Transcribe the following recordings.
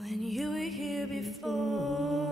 When you were here before,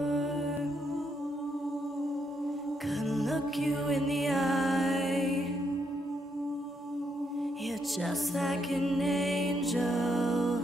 couldn't look you in the eye. You're just like an angel.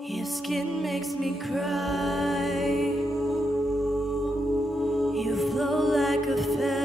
Your skin makes me cry. You flow like a feather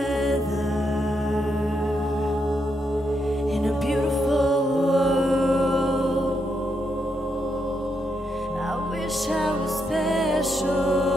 wish I was special.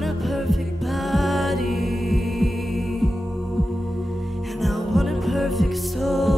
Want a perfect body. And I want a perfect soul.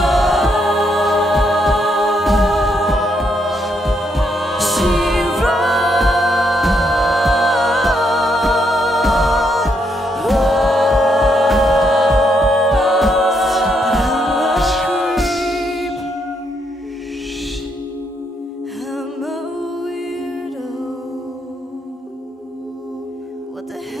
what the hell?